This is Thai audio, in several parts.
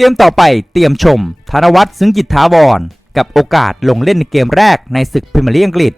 เกมต่อไปเตรียมชม ธนวัฒน์ซึ้งจิตถาวร กับโอกาสลงเล่นในเกมแรกในศึกพรีเมียร์ลีกอังกฤษ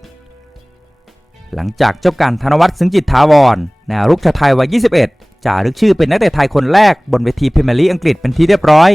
หลังจากเจ้ากันธนวัฒน์ซึ้งจิตถาวรแนวรุกชาไทยวัย 21จ่ารึกชื่อเป็นนักเตะไทยคนแรกบนเวทีพรีเมียร์ลีกอังกฤษเป็นที่เรียบร้อย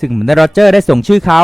ซึ่งเหมือนดโรเจอร์ได้ส่งชื่อเขา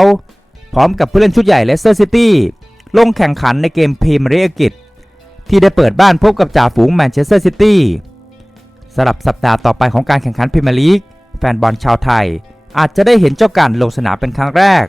พร้อมกับผู้เล่นชุดใหญ่เลสเตอร์ซิตี้ลงแข่งขันในเกมพรีเมียร์ลีกอังกฤษ ที่ได้เปิดบ้านพบกับจ่าฝูงแมนเชสเตอร์ซิตี้สำหรับสัปดาห์ต่อไปของการแข่งขันพรีเมียร์ลีกแฟนบอลชาวไทย อาจจะได้เห็นเจ้ากันลงสนามเป็นครั้งแรก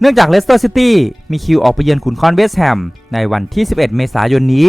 เนื่องจากเลสเตอร์ซิตี้มีคิวออกไปเยือนขุนคอนเวสต์แฮมในวันที่ 11 เมษายนนี้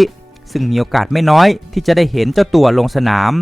ซึ่งมีโอกาสไม่น้อยที่จะได้เห็นเจ้าตัวลงสนาม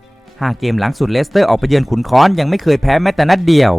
5 เกมหลังสุดเลสเตอร์ออกไปเยือนขุนคอนยังไม่เคยแพ้แม้แต่นัดเดียว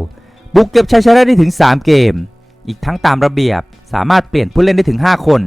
บุกเก็บชัยชนะได้ถึง 3 เกม อีกทั้งตามระเบียบสามารถเปลี่ยนผู้เล่นได้ถึง 5 คน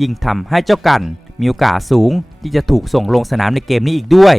ยิ่งทำให้เจ้ากันมีโอกาสสูงที่จะถูกส่งลงสนามในเกมนี้อีกด้วย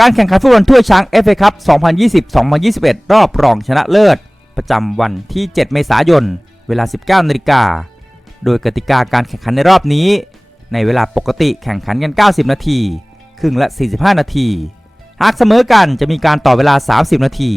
การแข่งขันฟุตบอลถ้วยช้าง FA คัพ2020-2021 รอบรองชนะเลิศ ประจำวันที่ 7 เมษายน เวลา 19นาฬิกา โดยกติกาการแข่งขันในรอบนี้ ในเวลาปกติแข่งขันกัน 90 นาที ครึ่งละ 45 นาที หากเสมอกันจะมีการต่อเวลา 30 นาที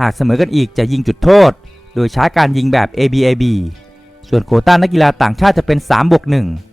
หากเสมอกันอีกจะยิงจุดโทษ โดยใช้การยิงแบบ ABAB ส่วนโคต้านักกีฬาต่างชาติจะเป็น 3 บวก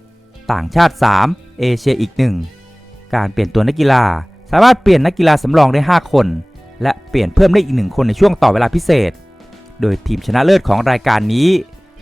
1 ต่างชาติ 3 เอเชียอีก 1 การเปลี่ยนตัวนักกีฬา สามารถเปลี่ยนนักกีฬาสำรองได้ 5 คน และเปลี่ยนเพิ่มได้อีก 1 คนในช่วงต่อเวลาพิเศษ โดยทีมชนะเลิศของรายการนี้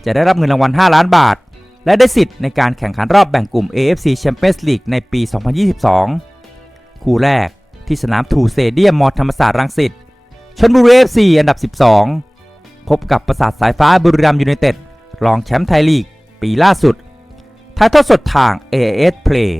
จะได้รับเงินรางวัล 5 ล้านบาท และได้สิทธิ์ในการแข่งขันรอบแบ่งกลุ่ม AFC Champions League ในปี 2022 คู่แรกที่สนามทูเซเดียมมอธรรมศาสตร์รังสิตชนบุรี FC อันดับ 12 พบกับประสาทสายฟ้าบุรีรัมย์ยูไนเต็ดรองแชมป์ไทยลีก ปีล่าสุดถ่ายทอดสดทาง AS Play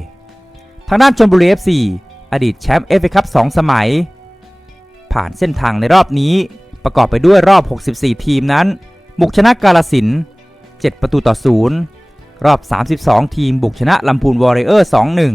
ทางด้านชนบุรี FC อ อดีตแชมป์เอฟเอคัพ2สมัย ผ่านเส้นทางในรอบนี้ประกอบไปด้วยรอบ 64 ทีมนั้น บุกชนะกาลสิน 7 ประตูต่อ 0 รอบ 32 ทีมบุกชนะลำพูนวอริเออร์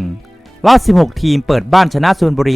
2-1 รอบ 16 ทีมเปิดบ้านชนะสุนบุรี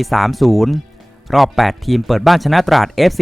3-0 รอบ 8 ทีมเปิดบ้านชนะตราด FC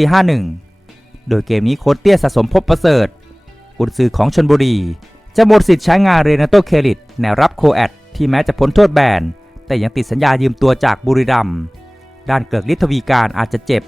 5-1 โดยเกมนี้โค้ชเตี้ยสะสมพบประเสริฐกุนซือของชนบุรี จะหมดสิทธิ์ใช้งานเรนโตเคลิตแนวรับโคแอดที่แม้จะพ้นโทษแบน แต่ยังติดสัญญายืมตัวจากบุรีรัมย์ด้านเกิกฤทธวีการอาจจะเจ็บ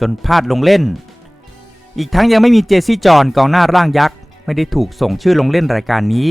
จนพลาดลงเล่น อีกทั้งยังไม่มีเจซี่จอห์นกองหน้าร่างยักษ์ ไม่ได้ถูกส่งชื่อลงเล่นรายการนี้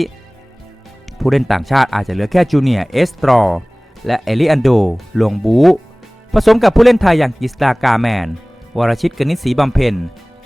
ผู้เล่นต่างชาติอาจจะเหลือแค่จูเนียเอสตรอและเอลิอันโดลงบูผสมกับผู้เล่นไทยอย่างกิสตากาแมน วรชิตกนิษฐ์ศรีบำเพ็ญ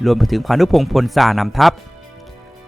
รวมไปถึงพานุพงษ์พลสานำทัพ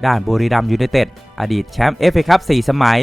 ด้านบุรีรัมย์ยูไนเต็ด อดีตแชมป์เอฟเอคัพ4สมัย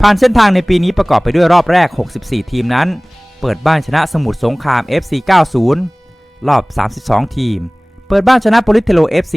ผ่านเส้นทางในปีนี้ประกอบไปด้วยรอบแรก 64 ทีมนั้น เปิดบ้านชนะสมุทรสงคราม FC 90 รอบ 32 ทีม เปิดบ้านชนะโปลิเทโล FC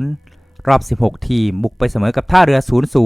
40 รอบ 16 ทีม บุกไปเสมอกับท่าเรือ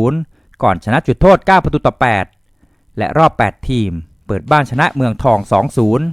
0-0 ก่อนชนะจุดโทษ 9 ประตูต่อ 8 และรอบ 8 ทีม เปิดบ้านชนะเมืองทอง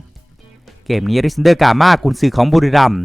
2-0 เกมนี้ริสเดอร์กามากุนซือของบุรีรัมย์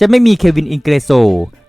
จะไม่มีเควินอิงเกรโซ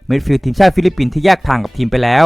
มิดฟิลด์ทีมชาติฟิลิปปินส์ที่แยกทางกับทีมไปแล้ว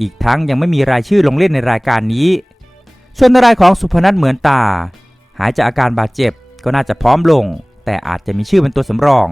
อีกทั้งยังไม่มีรายชื่อลงเล่นในรายการนี้ ส่วนรายของสุพนัทเหมือนตา หายจากอาการบาดเจ็บก็น่าจะพร้อมลง แต่อาจจะมีชื่อเป็นตัวสำรอง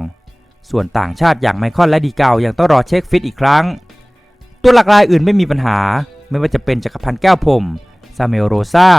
ส่วนต่างชาติอย่างไมคอนและดีเกายังต้องรอเช็คฟิตอีกครั้ง ตัวหลักรายอื่นไม่มีปัญหา ไม่ว่าจะเป็นจักรพันธ์แก้วพรมซาเมลโรซา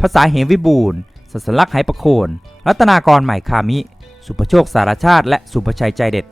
ภาษาเหมวิบูลสัสลักไหประโคน รัตนากรใหม่คามิ สุภโชคสารชาติ และสุภชัยใจเด็ด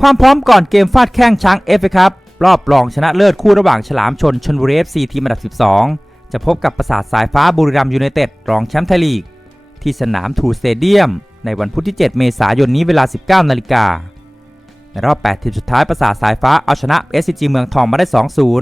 ความพร้อมก่อนเกมฟาดแข้งช้างเอฟครับ รอบรองชนะเลิศคู่ระหว่างฉลามชนชนบุรีเอฟซีทีมอันดับ 12 จะพบกับประสาทสายฟ้าบุรีรัมยูไนเต็ดรองแชมป์ไทยลีก ที่สนามทูสเตเดียม ในวันพุธที่ 7 เมษายนนี้เวลา 19 นาฬิกาในรอบ 8 ทีมสุดท้ายประสาทสายฟ้าเอาชนะ SCG เมืองทองมาได้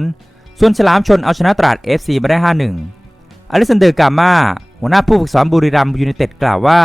2-0 ส่วนฉลามชนเอาชนะตราด FC มาได้ 5-1 อเลิสันเดอร์กามาหัวหน้าผู้ฝึกสอนบุรีรัมย์ยูไนเต็ดกล่าวว่า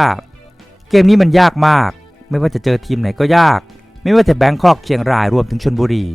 เกมนี้มันยากมาก ไม่ว่าจะเจอทีมไหนก็ยาก ไม่ว่าจะแบงคอกเชียงรายรวมถึงชนบุรี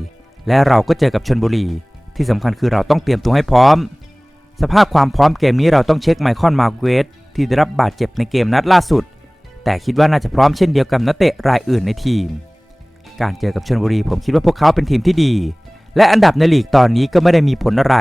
และเราก็เจอกับชนบุรีที่สำคัญคือเราต้องเตรียมตัวให้พร้อม สภาพความพร้อมเกมนี้เราต้องเช็คไมคอนมาเกตที่ได้รับบาดเจ็บในเกมนัดล่าสุด แต่คิดว่าน่าจะพร้อมเช่นเดียวกับนักเตะรายอื่นในทีม การเจอกับชนบุรีผมคิดว่าพวกเขาเป็นทีมที่ดี และอันดับในลีกตอนนี้ก็ไม่ได้มีผลอะไร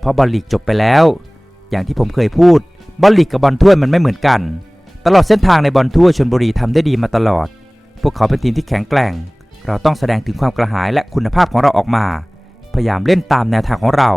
เพราะบอลลีกจบไปแล้ว อย่างที่ผมเคยพูดบอลลีกกับบอลถ้วยมันไม่เหมือนกัน ตลอดเส้นทางในบอลถ้วยชนบุรีทำได้ดีมาตลอด พวกเขาเป็นทีมที่แข็งแกร่ง เราต้องแสดงถึงความกระหายและคุณภาพของเราออกมา พยายามเล่นตามแนวทางของเรา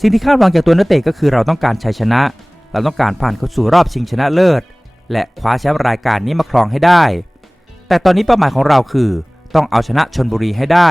สิ่งที่คาดหวังจากตัวนักเตะก็คือเราต้องการชัยชนะ เราต้องการผ่านเข้าสู่รอบชิงชนะเลิศ และคว้าแชมป์รายการนี้มาครองให้ได้ แต่ตอนนี้เป้าหมายของเราคือ ต้องเอาชนะชนบุรีให้ได้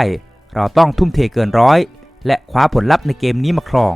เราต้องทุ่มเทเกินร้อย และคว้าผลลัพธ์ในเกมนี้มาครอง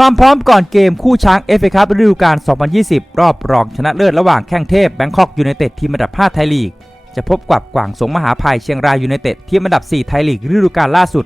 ความพร้อมก่อนเกมคู่ช้างเอฟเอคัพฤดูกาล 2020 รอบรองชนะเลิศระหว่างแข้งเทพแบงคอกยูไนเต็ดทีมอันดับ 5 ไทยลีก จะพบกับกวางสงมหาภัยเชียงรายยูไนเต็ดทีมอันดับ 4 ไทยลีกฤดูกาลล่าสุด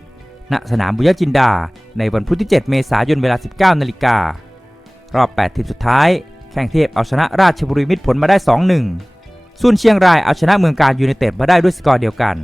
ณสนามบุญจินดา ในวันพุธที่ 7 เมษายนเวลา 19 นาฬิการอบ 8 ทีมสุดท้าย แข้งเทพเอาชนะราชบุรีมิตรผลมาได้ 2-1 ส่วนเชียงรายเอาชนะเมืองการยูไนเต็ดมาได้ด้วยสกอร์เดียวกัน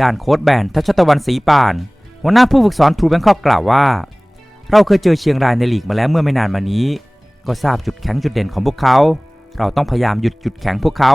ด้านโค้ชแบนทัชตะวันศรีปาน หัวหน้าผู้ฝึกสอนทรูแบงคอกกล่าวว่า เราเคยเจอเชียงรายในลีกมาแล้วเมื่อไม่นานมานี้ ก็ทราบจุดแข็งจุดเด่นของพวกเขา เราต้องพยายามหยุดจุดแข็งพวกเขา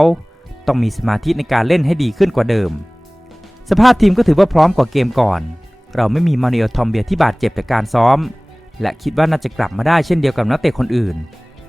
ต้องมีสมาธิในการเล่นให้ดีขึ้นกว่าเดิม สภาพทีมก็ถือว่าพร้อมกว่าเกมก่อน เราไม่มีมานิเอลทอมเบียที่บาดเจ็บจากการซ้อม และคิดว่าน่าจะกลับมาได้เช่นเดียวกับนักเตะคนอื่น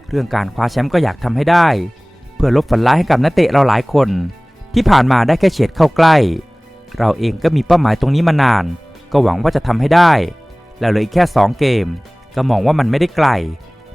เรื่องการคว้าแชมป์ก็อยากทำให้ได้ เพื่อลบฝันร้ายให้กับนักเตะเราหลายคน ที่ผ่านมาได้แค่เฉียดเข้าใกล้ เราเองก็มีเป้าหมายตรงนี้มานาน ก็หวังว่าจะทำให้ได้ แล้วเหลืออีกแค่ 2 เกม ก็มองว่ามันไม่ได้ไกล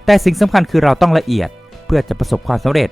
แต่สิ่งสำคัญคือเราต้องละเอียดเพื่อจะประสบความสำเร็จ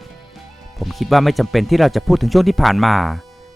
ผมคิดว่าไม่จำเป็นที่เราจะพูดถึงช่วงที่ผ่านมา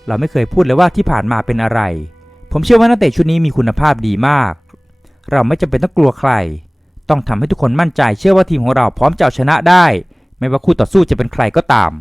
เราไม่เคยพูดเลยว่าที่ผ่านมาเป็นอะไร ผมเชื่อว่านักเตะชุดนี้มีคุณภาพดีมาก เราไม่จำเป็นต้องกลัวใคร ต้องทำให้ทุกคนมั่นใจ เชื่อว่าทีมของเราพร้อมจะเอาชนะได้ ไม่ว่าคู่ต่อสู้จะเป็นใครก็ตาม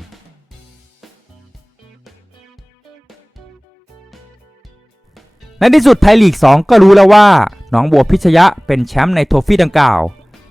ในที่สุดไทยลีก 2 ก็รู้แล้วว่า น้องบัวพิชยะเป็นแชมป์ในโทฟี่ดังกล่าว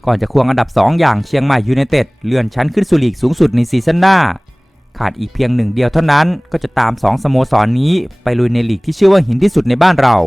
ก่อนจะควงอันดับ 2 อย่างเชียงใหม่ยูไนเต็ดเลื่อนชั้นขึ้นสู่ลีกสูงสุดในซีซั่นหน้า ขาดอีกเพียงหนึ่งเดียวเท่านั้นก็จะตาม 2 สโมสรนนี้ไปลุยในลีกที่ชื่อว่าหินที่สุดในบ้านเรา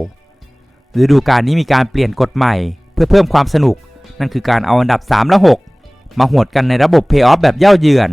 ฤดูกาลนี้มีการเปลี่ยนกฎใหม่ เพื่อเพิ่มความสนุก นั่นคือการเอาอันดับ 3 และ 6 มาหวดกันในระบบเพย์ออฟแบบเย่าเยือน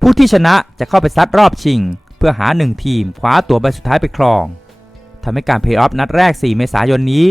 ผู้ที่ชนะจะเข้าไปซัดรอบชิง เพื่อหา 1 ทีมคว้าตั๋วใบสุดท้ายไปครองทำให้การเพย์ออฟนัดแรก 4 เมษายนนี้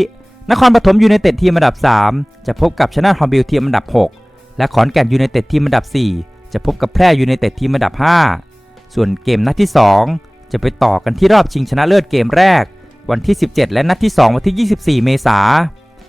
นครปฐมยูไนเต็ดทีมอันดับ 3 จะพบกับชนะทอมบิลทีมอันดับ 6 และขอนแก่นยูไนเต็ดทีมอันดับ 4 จะพบกับแพร่ยูไนเต็ดทีมอันดับ 5 ส่วนเกมนัดที่ 2 จะไปต่อกันที่รอบชิงชนะเลิศเกมแรก วันที่ 17 และนัดที่ 2 วันที่ 24 เมษา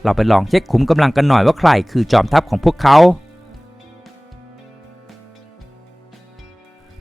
เราไปลองเช็คขุมกำลังกันหน่อยว่าใครคือจอมทัพของพวกเขา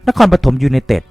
นครปฐมยูไนเต็ด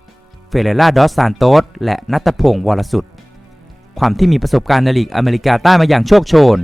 เฟเรล่าดอสซานโตสและนัตพงศ์วรสุด ความที่มีประสบการณ์ในลีกอเมริกาใต้มาอย่างโชคโชน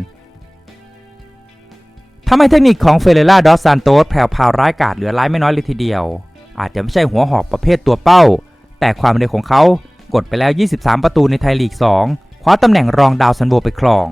ทำให้เทคนิคของเฟเรล่าดอสซานโตสแผ่วพาวร้ายกาจเหลือร้ายไม่น้อยเลยทีเดียว อาจจะไม่ใช่หัวหอกประเภทตัวเป้า แต่ความเร็วของเขากดไปแล้ว 23 ประตูในไทยลีก 2 คว้าตำแหน่งรองดาวซันโบไปครอง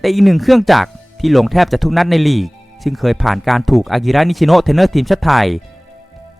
แต่อีกหนึ่งเครื่องจักรที่ลงแทบจะทุกนัดในลีก ซึ่งเคยผ่านการถูกอากิระนิชิโนะเทนเนอร์ทีมชาติไทย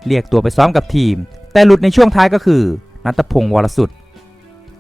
เรียกตัวไปซ้อมกับทีม แต่หลุดในช่วงท้ายก็คือ นัตพงศ์วรสุดเ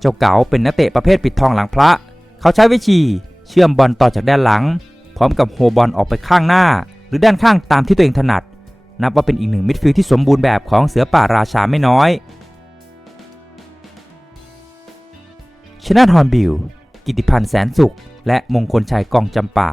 จ้าเก๋าเป็นนักเตะประเภทปิดทองหลังพระ เขาใช้วิธีเชื่อมบอลต่อจากด้านหลัง พร้อมกับโฮบอลออกไปข้างหน้า หรือด้านข้างตามที่ตัวเองถนัด นับว่าเป็นอีกหนึ่งมิดฟิลด์ที่สมบูรณ์แบบของเสือป่าราชาไม่น้อยชนะทอนบิล กิติพันธ์แสนสุข และมงคลชัยกองจำป่า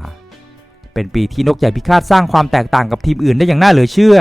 เป็นปีที่นกใหญ่พิฆาตสร้างความแตกต่างกับทีมอื่นได้อย่างน่าเหลือเชื่อ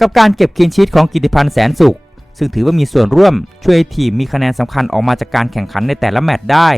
กับการเก็บคลีนชีตของกิติพันธ์แสนสุข ซึ่งถือว่ามีส่วนร่วมช่วยให้ทีมมีคะแนนสำคัญออกมาจากการแข่งขันในแต่ละแมตช์ได้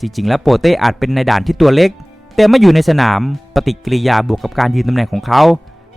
จริง ๆ แล้วโปเต้อาจเป็นในด่านที่ตัวเล็ก แต่มาอยู่ในสนามปฏิกิริยาบวกกับการยืนตำแหน่งของเขา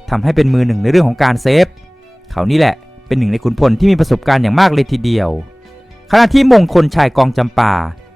ทำให้เป็นมือหนึ่งในเรื่องของการเซฟ เขานี่แหละเป็นหนึ่งในขุนพลที่มีประสบการณ์อย่างมากเลยทีเดียว ขณะที่มงคลชัยกองจำป่า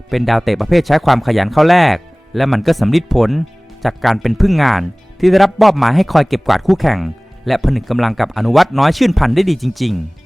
เป็นดาวเตะประเภทใช้ความขยันเข้าแลกและมันก็สำลิดผลจากการเป็นพึ่งงานที่ได้รับมอบหมายให้คอยเก็บกวาดคู่แข่ง และผนึกกำลังกับอนุวัตน้อยชื่นพันธ์ได้ดีจริง ๆ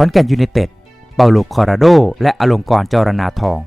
อนแก่นยูเนเต็ด เปาโลคอราโด และอลงกรจรนาทอง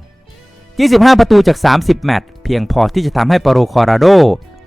25 ประตูจาก 30 แมตช์เพียงพอที่จะทำให้เปาโลคอราโด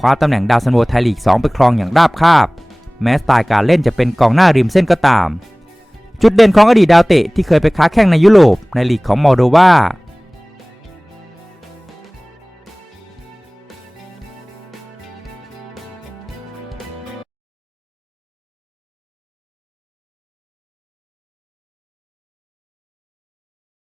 คว้าตำแหน่งดาวซันโวไทยลีก 2 ไปครองอย่างราบคาบ แม้สไตล์การเล่นจะเป็นกองหน้าริมเส้นก็ตาม จุดเด่นของอดีตดาวเตะที่เคยไปค้าแข่งในยุโรปในลีกของมอลโดวา